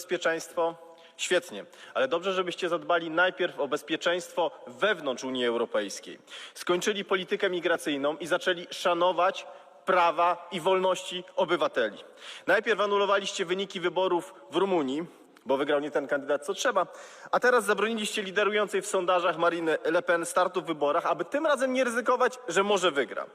Bezpieczeństwo? Świetnie, ale dobrze, żebyście zadbali najpierw o bezpieczeństwo wewnątrz Unii Europejskiej. Skończyli politykę migracyjną i zaczęli szanować prawa i wolności obywateli. Najpierw anulowaliście wyniki wyborów w Rumunii, bo wygrał nie ten kandydat, co trzeba, a teraz zabroniliście liderującej w sondażach Marine Le Pen startu w wyborach, aby tym razem nie ryzykować, że może wygra.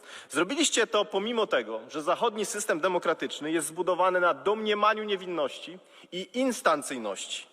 Zrobiliście to pomimo tego, że zachodni system demokratyczny jest zbudowany na domniemaniu niewinności i instancyjności.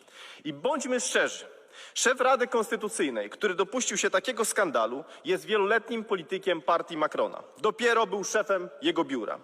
I bądźmy szczerzy, szef Rady Konstytucyjnej, który dopuścił się takiego skandalu, jest wieloletnim politykiem partii Macrona. Dopiero był szefem jego biura.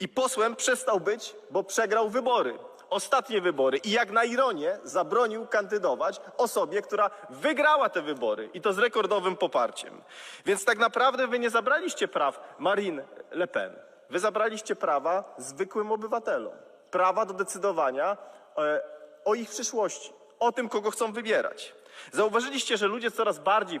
I posłem przestał być, bo przegrał wybory. Ostatnie wybory i jak na ironię zabronił kandydować osobie, która wygrała te wybory i to z rekordowym poparciem. Więc tak naprawdę wy nie zabraliście praw Marine Le Pen. Wy zabraliście prawa zwykłym obywatelom. Prawa do decydowania e, o ich przyszłości, o tym, kogo chcą wybierać. Zauważyliście, że ludzie coraz bardziej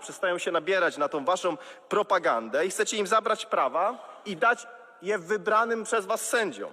przestają się nabierać na tą waszą propagandę i chcecie im zabrać prawa i dać je wybranym przez was sędziom.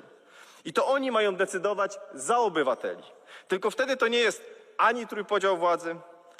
I to oni mają decydować za obywateli. Tylko wtedy to nie jest ani trójpodział władzy,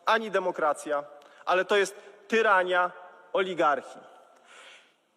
ani demokracja, ale to jest tyrania oligarchii.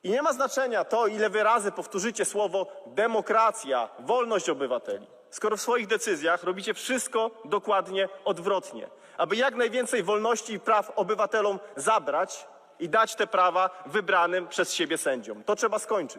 I nie ma znaczenia to, ile wy razy powtórzycie słowo demokracja, wolność obywateli, skoro w swoich decyzjach robicie wszystko dokładnie odwrotnie, aby jak najwięcej wolności i praw obywatelom zabrać i dać te prawa wybranym przez siebie sędziom. To trzeba skończyć.